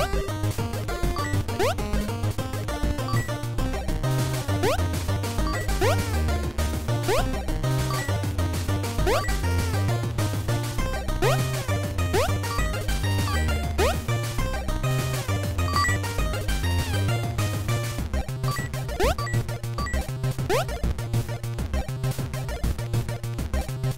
え!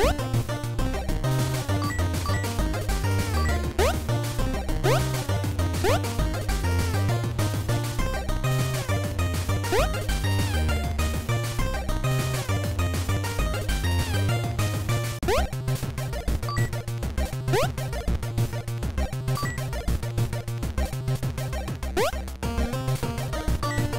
Woo!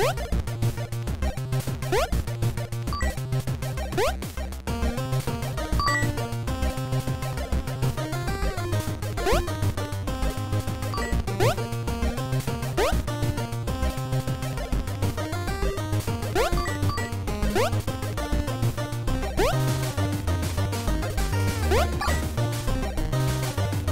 What?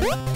What?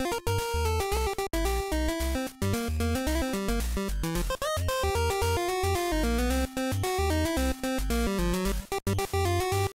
You.